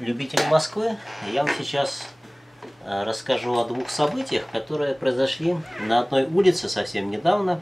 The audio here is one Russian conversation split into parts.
любители Москвы! Я вам сейчас э, расскажу о двух событиях, которые произошли на одной улице совсем недавно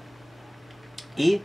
и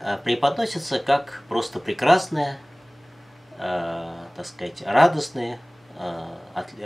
э, преподносятся как просто прекрасные, э, так сказать, радостные,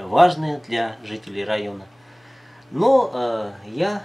важные для жителей района. Но я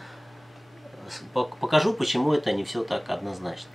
покажу, почему это не все так однозначно.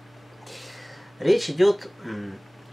Речь идет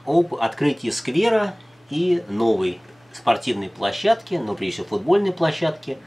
об открытии сквера и новой спортивной площадки, но прежде всего футбольной площадки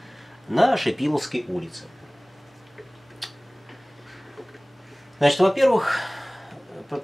на Шипиловской улице. Значит, во-первых,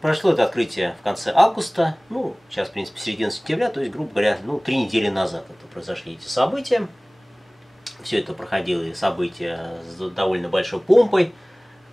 прошло это открытие в конце августа, ну, сейчас, в принципе, середина сентября, то есть, грубо говоря, ну, три недели назад это произошли эти события. Все это проходило события с довольно большой помпой.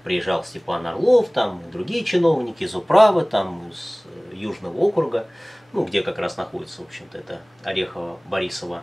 Приезжал Степан Орлов, там другие чиновники из управы, там из Южного округа ну, где как раз находится, в общем-то, это Орехово-Борисово,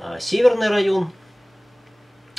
а, северный район,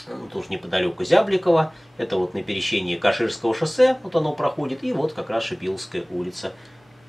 ну, тоже неподалеку Зябликова, это вот на пересечении Каширского шоссе, вот оно проходит, и вот как раз Шипиловская улица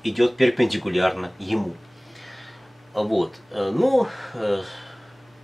идет перпендикулярно ему. Вот, э, ну, э,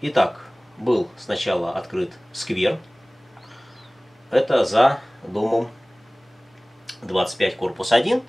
итак, был сначала открыт сквер, это за домом 25 корпус 1,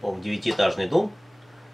по-моему, девятиэтажный дом,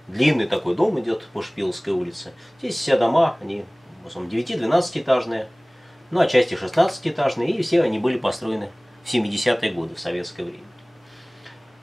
длинный такой дом идет по Шпиловской улице. Здесь все дома, они в основном 9-12 этажные, ну а части 16 этажные, и все они были построены в 70-е годы, в советское время.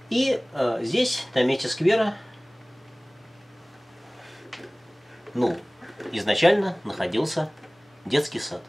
И э, здесь, на месте сквера, ну, изначально находился детский сад.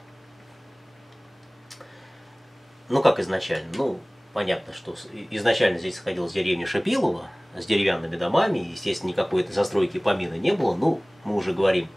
Ну, как изначально? Ну, понятно, что изначально здесь находилась деревня Шапилова, с деревянными домами, естественно, никакой этой застройки помина не было, ну, мы уже говорим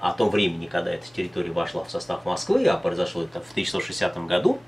о том времени, когда эта территория вошла в состав Москвы, а произошло это в 1160 году.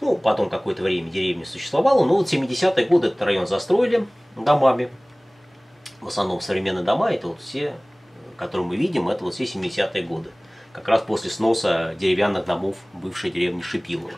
Ну, потом какое-то время деревня существовала, но вот 70-е годы этот район застроили домами. В основном современные дома, это вот все, которые мы видим, это вот все 70-е годы. Как раз после сноса деревянных домов бывшей деревни Шипилова,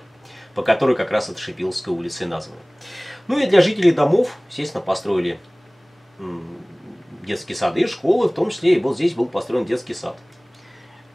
по которой как раз эта Шипиловская улица и названа. Ну и для жителей домов, естественно, построили детские сады, школы, в том числе и вот здесь был построен детский сад.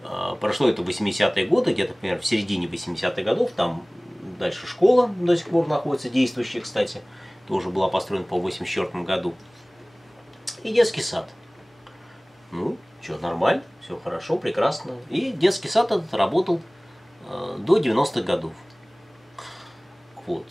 А, прошло это в 80-е годы, где-то, например, в середине 80-х годов, там дальше школа до сих пор находится, действующая, кстати, тоже была построена по 84 году. И детский сад. Ну, что, нормально, все хорошо, прекрасно. И детский сад этот работал э, до 90-х годов. Вот.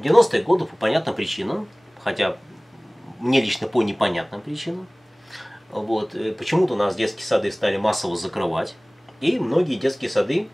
90-е годы по понятным причинам, хотя мне лично по непонятным причинам, вот, э, почему-то у нас детские сады стали массово закрывать, и многие детские сады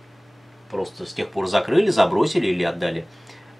просто с тех пор закрыли, забросили или отдали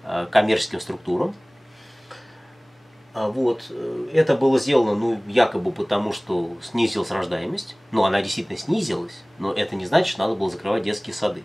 э, коммерческим структурам. А вот. Э, это было сделано, ну, якобы потому, что снизилась рождаемость. Ну, она действительно снизилась, но это не значит, что надо было закрывать детские сады.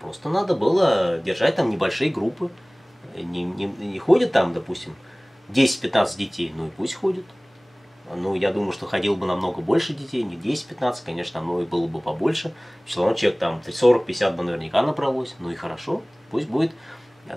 Просто надо было держать там небольшие группы. Не, не, не ходят там, допустим, 10-15 детей, ну и пусть ходят. Ну, я думаю, что ходил бы намного больше детей, не 10-15, конечно, но и было бы побольше. Все равно человек там 40-50 бы наверняка набралось. Ну и хорошо, пусть будет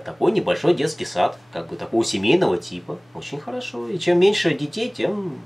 такой небольшой детский сад, как бы такого семейного типа. Очень хорошо. И чем меньше детей, тем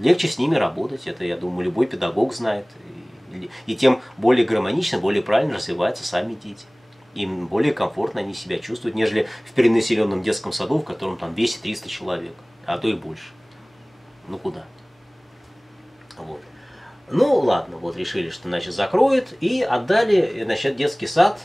легче с ними работать. Это, я думаю, любой педагог знает. И тем более гармонично, более правильно развиваются сами дети. Им более комфортно они себя чувствуют, нежели в перенаселенном детском саду, в котором там 200-300 человек, а то и больше. Ну куда? Вот. Ну ладно, вот решили, что значит закроют и отдали значит, детский сад,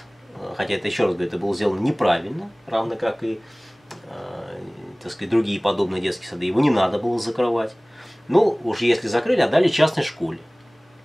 хотя это еще раз говорю, это было сделано неправильно, равно как и э, так сказать, другие подобные детские сады, его не надо было закрывать. Ну, уж если закрыли, отдали частной школе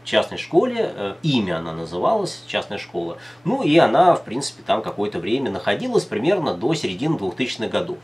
частной школе, э, имя она называлась, частная школа. Ну и она, в принципе, там какое-то время находилась, примерно до середины 2000-х годов.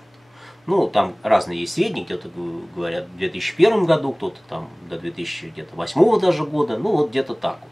Ну, там разные есть сведения, где-то говорят в 2001 году, кто-то там до 2008 даже года, ну вот где-то так вот,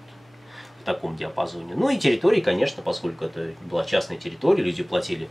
в таком диапазоне. Ну и территории, конечно, поскольку это была частная территория, люди платили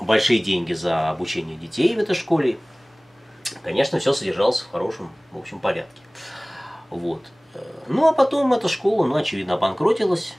большие деньги за обучение детей в этой школе, конечно, все содержалось в хорошем, в общем, порядке. Вот. Ну, а потом эта школа, ну, очевидно, обанкротилась.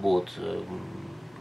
Вот. Э,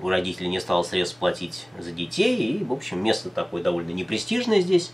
у родителей не стало средств платить за детей. И, в общем, место такое довольно непрестижное здесь,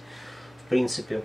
в принципе.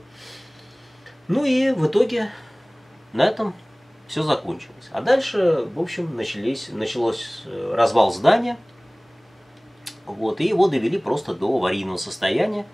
Ну и в итоге на этом все закончилось. А дальше, в общем, начались, началось э, развал здания. Вот, и его довели просто до аварийного состояния.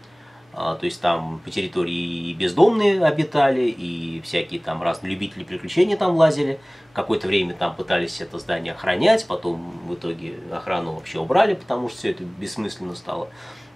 А, то есть там по территории и бездомные обитали, и всякие там разные любители приключений там лазили. Какое-то время там пытались это здание охранять, потом в итоге охрану вообще убрали, потому что все это бессмысленно стало.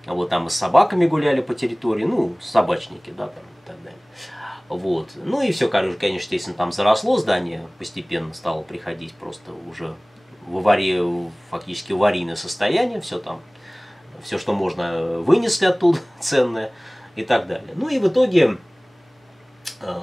А вот там и с собаками гуляли по территории, ну, собачники, да, там и так далее. Вот. Ну и все, конечно, естественно, там заросло здание, постепенно стало приходить просто уже в аварии, фактически аварийное состояние, все там, все, что можно, вынесли оттуда ценное и так далее. Ну и в итоге, э,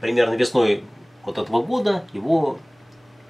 примерно весной вот этого года его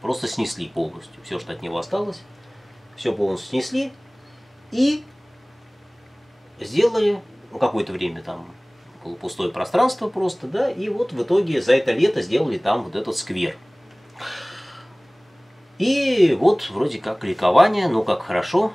просто снесли полностью. Все, что от него осталось, все полностью снесли и сделали, ну, какое-то время там было пустое пространство просто, да, и вот в итоге за это лето сделали там вот этот сквер. И вот вроде как ликование, ну как хорошо,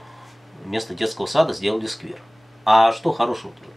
вместо детского сада сделали сквер. А что хорошего тут?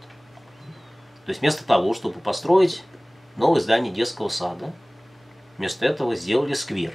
То есть вместо того, чтобы построить новое здание детского сада, вместо этого сделали сквер.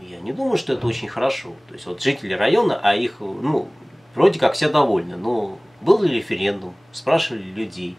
Я не думаю, что это очень хорошо. То есть вот жители района, а их, ну, вроде как все довольны, но был ли референдум? Спрашивали людей,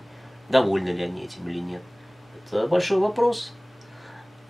довольны ли они этим или нет. Это большой вопрос.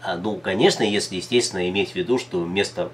А, ну, конечно, если, естественно, иметь в виду, что вместо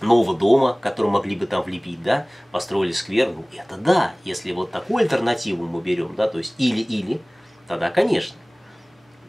нового дома, который могли бы там влепить, да, построили сквер, ну, это да, если вот такую альтернативу мы берем, да, то есть или-или, тогда, конечно.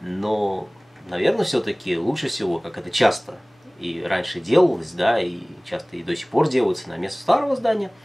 Но, наверное, все-таки лучше всего, как это часто и раньше делалось, да, и часто и до сих пор делается на место старого здания –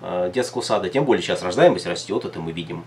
Э, детского сада, тем более сейчас рождаемость растет, это мы видим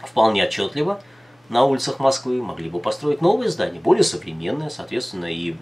вполне отчетливо на улицах Москвы, могли бы построить новые здания, более современные, соответственно, и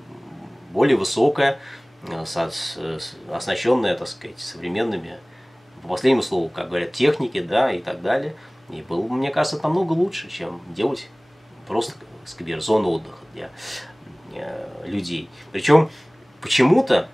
более высокое, э, оснащенное, так сказать, современными, по последнему слову, как говорят, техники, да, и так далее. И было бы, мне кажется, намного лучше, чем делать просто сквер, зону отдыха для э, людей. Причем почему-то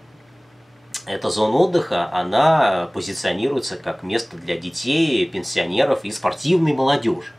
эта зона отдыха, она позиционируется как место для детей, пенсионеров и спортивной молодежи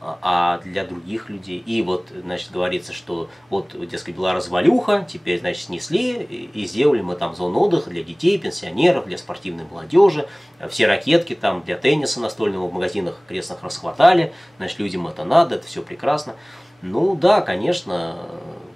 а для других людей. И вот, значит, говорится, что вот, дескать, была развалюха, теперь, значит, снесли и сделали мы там зону отдыха для детей, пенсионеров, для спортивной молодежи. Все ракетки там для тенниса настольного в магазинах крестных расхватали, значит, людям это надо, это все прекрасно. Ну да, конечно,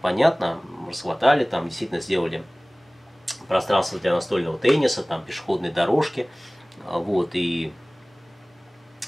понятно, расхватали, там действительно сделали пространство для настольного тенниса, там пешеходные дорожки, вот, и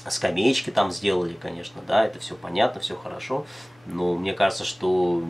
скамеечки там сделали, конечно, да, это все понятно, все хорошо, но мне кажется, что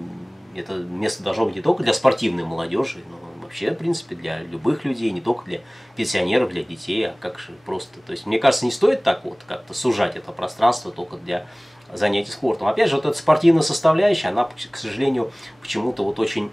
это место должно быть не только для спортивной молодежи, но вообще, в принципе, для любых людей, не только для пенсионеров, для детей, а как же просто. То есть, мне кажется, не стоит так вот как-то сужать это пространство только для занятий спортом. Опять же, вот эта спортивная составляющая, она, к сожалению, почему-то вот очень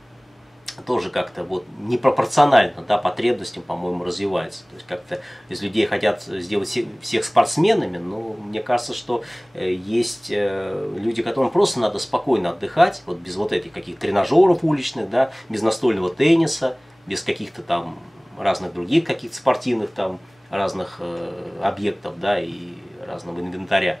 тоже как-то вот непропорционально да, потребностям, по-моему, развивается. То есть как-то из людей хотят сделать всех спортсменами, но мне кажется, что э, есть э, люди, которым просто надо спокойно отдыхать, вот без вот этих каких-то тренажеров уличных, да, без настольного тенниса, без каких-то там разных других каких-то спортивных там разных э, объектов, да, и разного инвентаря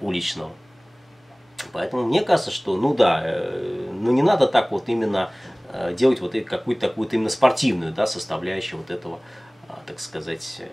уличного. Поэтому мне кажется, что, ну да, э, ну не надо так вот именно делать вот какую-то такую именно спортивную да, составляющую вот этого, а, так сказать, э,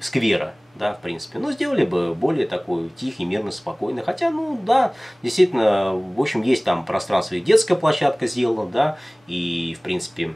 сквера, да, в принципе. Ну, сделали бы более такой тихий, мирный, спокойный. Хотя, ну, да, действительно, в общем, есть там пространство и детская площадка сделана, да, и, в принципе,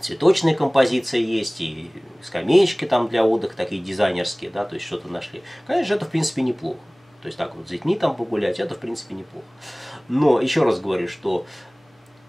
цветочная композиция есть, и скамеечки там для отдыха, такие дизайнерские, да, то есть что-то нашли. Конечно, это, в принципе, неплохо. То есть так вот с детьми там погулять, это, в принципе, неплохо. Но, еще раз говорю, что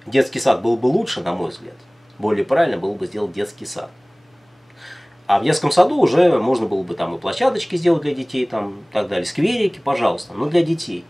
детский сад был бы лучше, на мой взгляд. Более правильно было бы сделать детский сад. А в детском саду уже можно было бы там и площадочки сделать для детей, там, и так далее, скверики, пожалуйста, но для детей,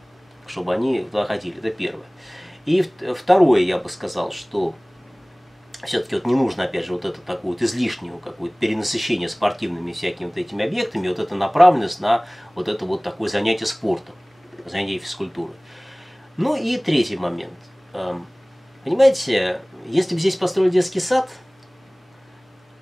чтобы они туда ходили, это первое. И второе, я бы сказал, что все-таки вот не нужно, опять же, вот это такое вот излишнее какое-то перенасыщение спортивными всякими вот этими объектами, вот эта направленность на вот это вот такое занятие спортом, занятие физкультурой. Ну и третий момент. Понимаете, если бы здесь построили детский сад,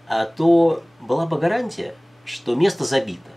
а, то была бы гарантия, что место забито.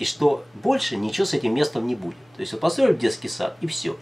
и что больше ничего с этим местом не будет. То есть построили детский сад, и все.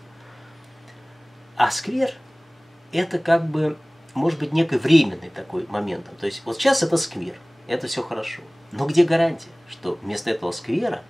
А сквер – это как бы, может быть, некий временный такой момент. То есть вот сейчас это сквер, это все хорошо. Но где гарантия, что вместо этого сквера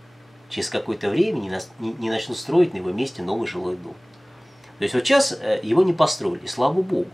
через какое-то время не начнут строить на его месте новый жилой дом? То есть вот сейчас э, его не построили, слава богу.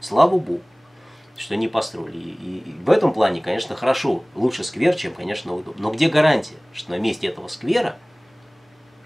Слава богу, что не построили. И, и в этом плане, конечно, хорошо, лучше сквер, чем, конечно, дом. Но где гарантия, что на месте этого сквера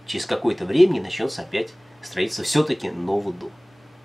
через какое-то время начнется опять строиться все-таки новый дом?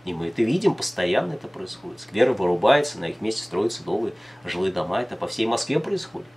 И мы это видим, постоянно это происходит. Скверы вырубаются, на их месте строятся новые жилые дома. Это по всей Москве происходит.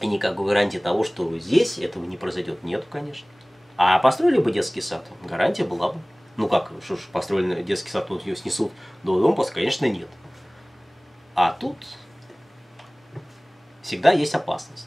И никакой гарантии того, что здесь этого не произойдет, нету, конечно. А построили бы детский сад, гарантия была бы. Ну как, что ж, построили детский сад, тут ее снесут до дома, конечно, нет. А тут всегда есть опасность.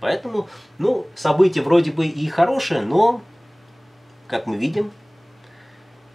Поэтому, ну, событие вроде бы и хорошее, но, как мы видим,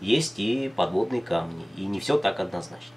есть и подводные камни, и не все так однозначно.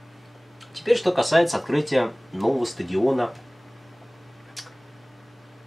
Теперь, что касается открытия нового стадиона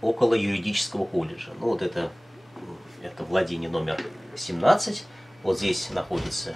около юридического колледжа. Ну, вот это, это владение номер 17. Вот здесь находится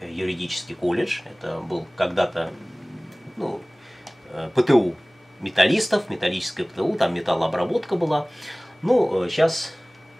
юридический колледж. Это был когда-то ну, э, ПТУ металлистов, металлическое ПТУ, там металлообработка была. Ну, сейчас,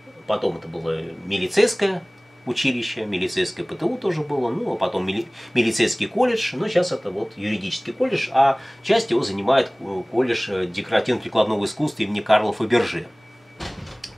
э, потом это было милицейское училище, милицейское ПТУ тоже было, ну, а потом мили, милицейский колледж, но сейчас это вот юридический колледж, а часть его занимает э, колледж декоративно-прикладного искусства имени Карла Фаберже.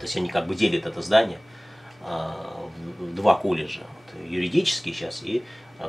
То есть они как бы делят это здание а, в два колледжа, вот, юридический сейчас и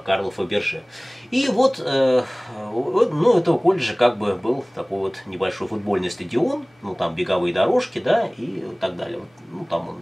Карла Фаберже. И вот, э, ну, этого колледжа как бы был такой вот небольшой футбольный стадион, ну, там беговые дорожки, да, и так далее. Ну, там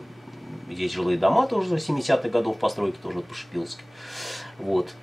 Здесь жилые дома тоже 70-х годов постройки, тоже вот по-шипилски. Вот.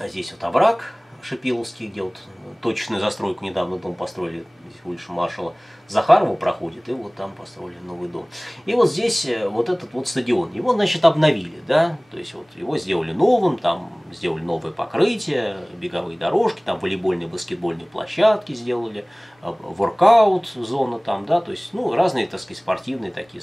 А здесь вот овраг Шипиловский, где вот точную застройку недавно дом построили, здесь улица маршала Захарова проходит, и вот там построили новый дом. И вот здесь э, вот этот вот стадион, его, значит, обновили, да, то есть вот его сделали новым, там сделали новое покрытие, беговые дорожки, там волейбольные, баскетбольные площадки сделали, э, воркаут зона там, да, то есть, ну, разные, так сказать, спортивные такие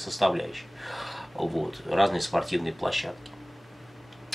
составляющие, вот, разные спортивные площадки.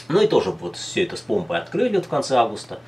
Ну и тоже вот все это с помпой открыли вот в конце августа.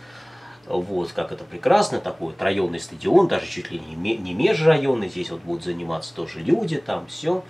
Вот, как это прекрасно, такой вот районный стадион, даже чуть ли не, не межрайонный, здесь вот будут заниматься тоже люди, там все.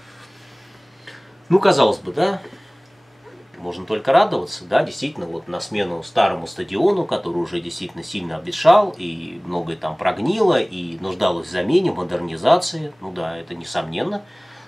Ну, казалось бы, да, можно только радоваться, да, действительно, вот на смену старому стадиону, который уже действительно сильно обветшал, и многое там прогнило, и нуждалось в замене, модернизации, ну да, это несомненно.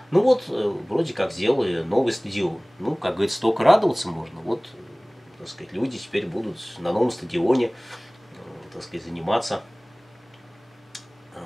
Ну вот, э, вроде как сделали новый стадион. Ну, как говорится, только радоваться можно. Вот, так сказать, люди теперь будут на новом стадионе так сказать, заниматься, э,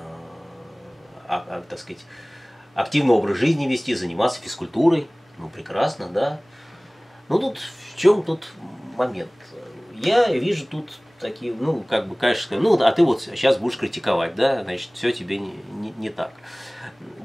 а, а, так сказать, активный образ жизни вести, заниматься физкультурой. Ну, прекрасно, да. Ну, тут в чем тут момент? Я вижу тут такие, ну, как бы, конечно, ну, а ты вот сейчас будешь критиковать, да, значит, все тебе не, не, не так.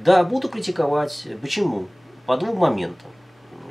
Да, буду критиковать. Почему? По двум моментам.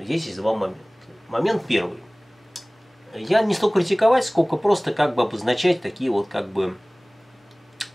Здесь есть два момента. Момент первый я не столько критиковать, сколько просто как бы обозначать такие вот как бы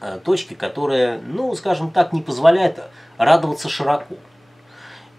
э, точки, которые, ну, скажем так, не позволяют радоваться широко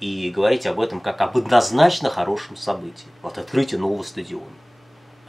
и говорить об этом как об однозначно хорошем событии. Вот открытие нового стадиона.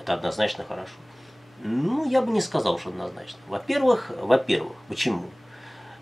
Это однозначно хорошо. Ну, я бы не сказал, что однозначно. Во-первых, во-первых, почему?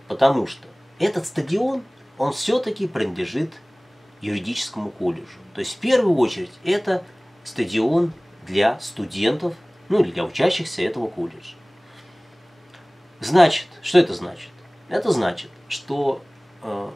Потому что этот стадион, он все-таки принадлежит юридическому колледжу. То есть в первую очередь это стадион для студентов, ну или для учащихся этого колледжа. Значит, что это значит? Это значит, что э,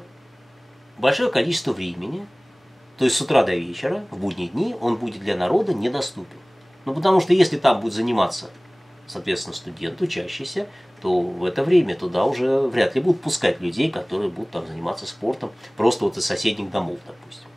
большое количество времени, то есть с утра до вечера, в будние дни, он будет для народа недоступен. Ну потому что если там будет заниматься, соответственно, студент, учащийся, то в это время туда уже вряд ли будут пускать людей, которые будут там заниматься спортом, просто вот из соседних домов, допустим.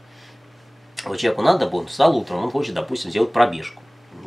Вот человеку надо, он встал утром, он хочет, допустим, сделать пробежку.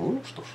Ну, что ж.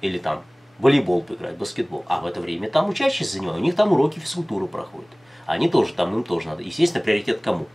Или там волейбол поиграть, баскетбол. А в это время там учащиеся занимают, у них там уроки физкультуры проходят. Они тоже там, им тоже надо. Естественно, приоритет кому?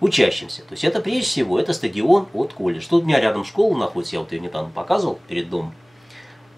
Учащимся. То есть это прежде всего, это стадион от колледжа. Тут у меня рядом школа находится, я вот ее недавно показывал перед домом.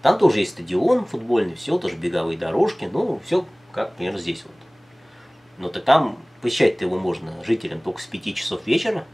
Там тоже есть стадион футбольный, все, тоже беговые дорожки, ну, все как, примерно здесь вот. Но то там посещать-то его можно жителям только с 5 часов вечера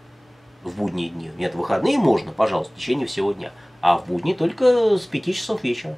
в будние дни. Нет, выходные можно, пожалуйста, в течение всего дня. А в будни только с 5 часов вечера.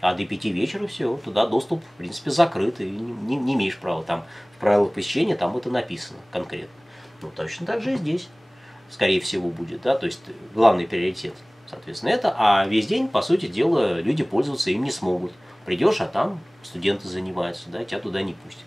А до 5 вечера все, туда доступ, в принципе, закрыт, и не, не, не имеешь права. Там в правилах посещения там это написано конкретно. Ну, точно так же и здесь, скорее всего, будет, да, то есть главный приоритет, соответственно, это, а весь день, по сути дела, люди пользоваться им не смогут. Придешь, а там студенты занимаются, да, тебя туда не пустят.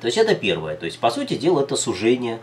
То есть это первое. То есть, по сути дела, это сужение,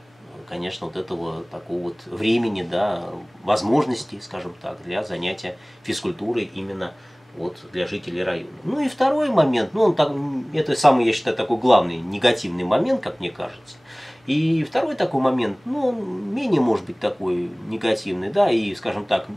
конечно, вот этого такого вот времени, да, возможностей, скажем так, для занятия физкультурой именно вот для жителей района. Ну и второй момент, ну он так, это самый, я считаю, такой главный негативный момент, как мне кажется. И второй такой момент, ну, он менее может быть такой негативный, да, и, скажем так,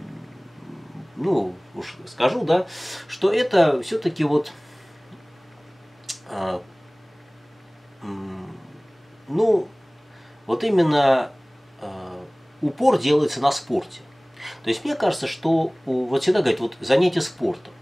ну, уж скажу, да, что это все-таки вот а, ну, вот именно э, упор делается на спорте. То есть мне кажется, что вот всегда говорят, вот занятие спортом.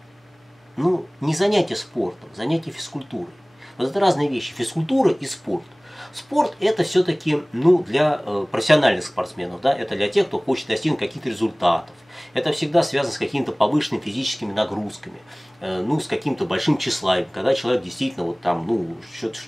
Ну, не занятие спортом, занятие физкультурой. Вот это разные вещи, физкультура и спорт. Спорт это все-таки ну, для э, профессиональных спортсменов, да, это для тех, кто хочет достигнуть каких-то результатов. Это всегда связано с какими-то повышенными физическими нагрузками, э, ну, с каким-то большим тщеславием, когда человек действительно вот там, ну,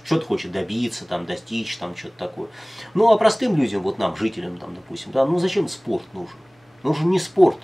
что-то хочет добиться, там, достичь, там, что-то такое. Ну, а простым людям, вот нам, жителям, там, допустим, да, ну, зачем спорт нужен? Нужен не спорт,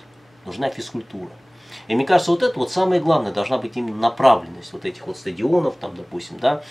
нужна физкультура. И мне кажется, вот это вот самое главное, должна быть именно направленность вот этих вот стадионов, там, допустим, да,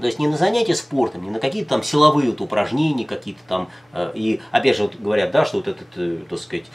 то есть не на занятия спортом, не на какие-то там силовые вот упражнения, какие-то там. Э, и опять же вот говорят, да, что вот этот, э, так сказать,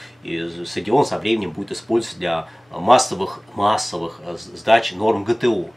стадион со временем будет использоваться для массовых, массовых э, сдач норм ГТО.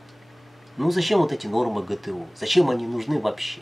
Ну зачем вот эти нормы ГТО? Зачем они нужны вообще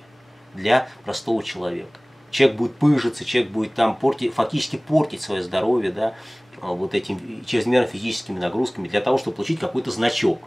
для простого человека? Человек будет пыжиться, человек будет там портить, фактически портить свое здоровье, да, вот этими чрезмерно физическими нагрузками для того, чтобы получить какой-то значок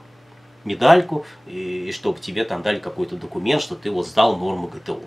медальку, и, и чтобы тебе там дали какой-то документ, что ты вот сдал нормы ГТО. Там.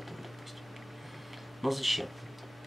Но зачем?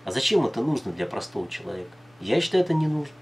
А зачем это нужно для простого человека? Я считаю, это не нужно.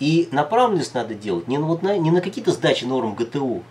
И направленность надо делать не на, вот на, не на какие-то сдачи норм ГТО,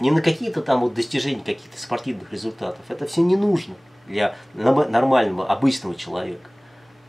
не на какие-то там вот достижения каких-то спортивных результатов. Это все не нужно для нормального, обычного человека.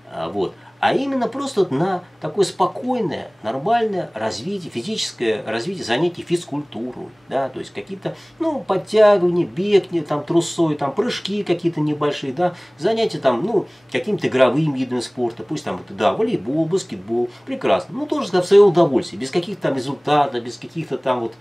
А, вот а именно просто на такое спокойное, нормальное развитие, физическое развитие занятий физкультурой, да, то есть какие-то, ну, подтягивания, бег, там, трусой, там, прыжки какие-то небольшие, да, занятия там, ну, каким-то игровым видом спорта, пусть там да, волейбол, баскетбол, прекрасно, ну, тоже в свое удовольствие, без каких-то там результатов, без каких-то там вот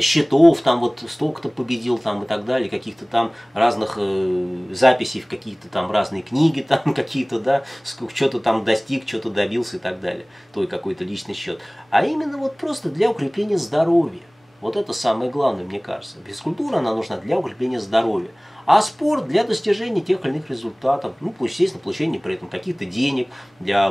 счетов, там вот столько-то победил, там и так далее, каких-то там разных э, записей в какие-то там разные книги, там какие-то, да, что-то там достиг, что-то добился и так далее, той какой-то личный счет. А именно вот просто для укрепления здоровья. Вот это самое главное, мне кажется. Физкультура, она нужна для укрепления здоровья. А спорт для достижения тех или иных результатов, ну, естественно, получения при этом каких-то денег, для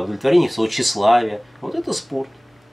удовлетворения своего тщеславия. Вот это спорт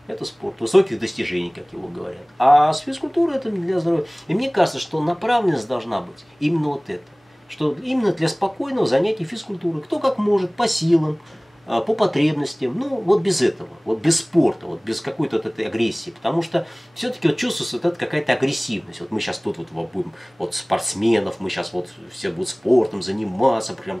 это спорт, высоких достижений, как его говорят. А с физкультурой это для здоровья. И мне кажется, что направленность должна быть именно вот это. Что именно для спокойного занятия физкультурой. Кто как может, по силам, по потребностям, ну вот без этого, вот без спорта, вот без какой-то вот этой агрессии, потому что все-таки вот чувствуется вот эта какая-то агрессивность, вот мы сейчас тут вот будем вот спортсменов, мы сейчас вот все будут спортом заниматься, прям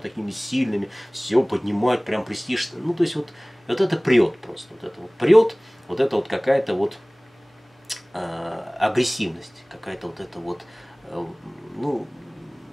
такими сильными, все поднимать, прям престиж, ну то есть вот, вот это прет просто, вот это вот прет, вот это вот какая-то вот э, агрессивность, какая-то вот это вот, э, ну,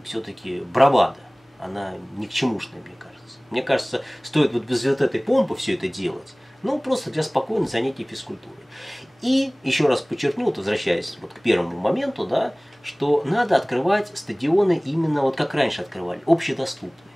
все-таки бравада, она ни к чемушная, мне кажется. Мне кажется, стоит вот без вот этой помпы все это делать, ну, просто для спокойных занятий физкультурой. И еще раз подчеркну, вот возвращаясь вот к первому моменту, да, что надо открывать стадионы именно вот как раньше открывали, общедоступные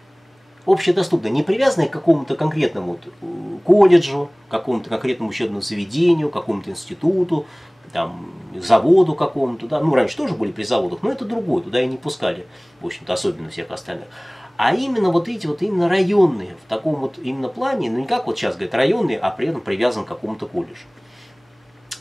общедоступно, не привязанное к какому-то конкретному э, колледжу, какому-то конкретному учебному заведению, какому-то институту, там, заводу какому-то, да, ну, раньше тоже были при заводах, но это другое, туда и не пускали, в общем-то, особенно всех остальных. А именно вот эти вот именно районные, в таком вот именно плане, ну не как вот сейчас говорят районные, а при этом привязан к какому-то колледжу.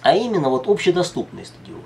А именно вот общедоступные стадионы.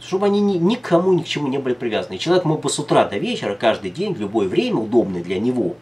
Чтобы они ни, никому ни к чему не были привязаны. И человек мог бы с утра до вечера, каждый день, в любое время, удобное для него,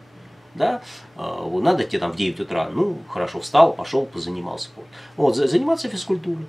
да, а, надо тебе там в 9 утра, ну, хорошо, встал, пошел, позанимался. Вот, заниматься физкультурой.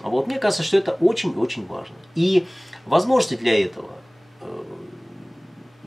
Вот, мне кажется, что это очень-очень важно. И возможности для этого э,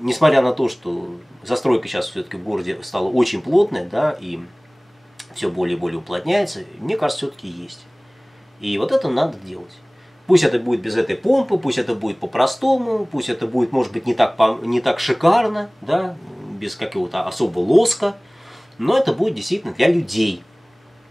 несмотря на то, что застройка сейчас все-таки в городе стала очень плотная, да, и все более и более уплотняется, мне кажется, все-таки есть. И вот это надо делать. Пусть это будет без этой помпы, пусть это будет по-простому, пусть это будет, может быть, не так, не так шикарно, да, без какого-то особого лоска, но это будет действительно для людей,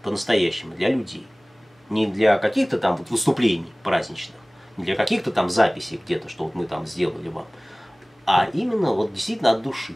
по-настоящему, для людей. Не для каких-то там вот выступлений праздничных, не для каких-то там записей где-то, что вот мы там сделали вам, а именно вот действительно от души.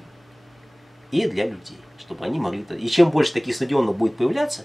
И для людей, чтобы они могли... И чем больше таких стадионов будет появляться,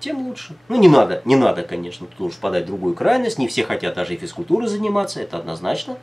тем лучше. Ну, не надо, не надо, конечно, тут уж подать другую крайность. Не все хотят даже и физкультурой заниматься, это однозначно.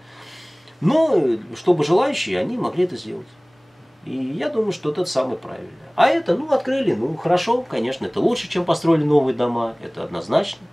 Но, э, чтобы желающие, они могли это сделать. И я думаю, что это самое правильное. А это, ну, открыли, ну, хорошо, конечно, это лучше, чем построили новые дома, это однозначно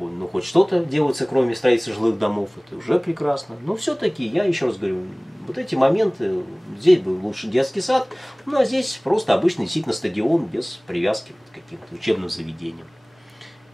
ну, хоть что-то делается, кроме строительства жилых домов, это уже прекрасно. Но все-таки, я еще раз говорю, вот эти моменты, здесь был лучше детский сад, ну а здесь просто обычный действительно стадион без привязки к каким-то учебным заведениям.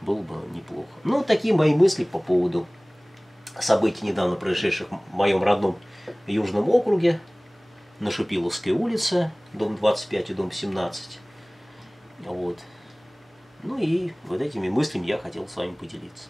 Было бы неплохо. Ну, такие мои мысли по поводу событий, недавно происшедших в моем родном Южном округе, на Шупиловской улице, дом 25 и дом 17. Вот. Ну и вот этими мыслями я хотел с вами поделиться.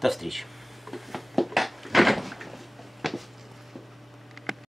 До встречи.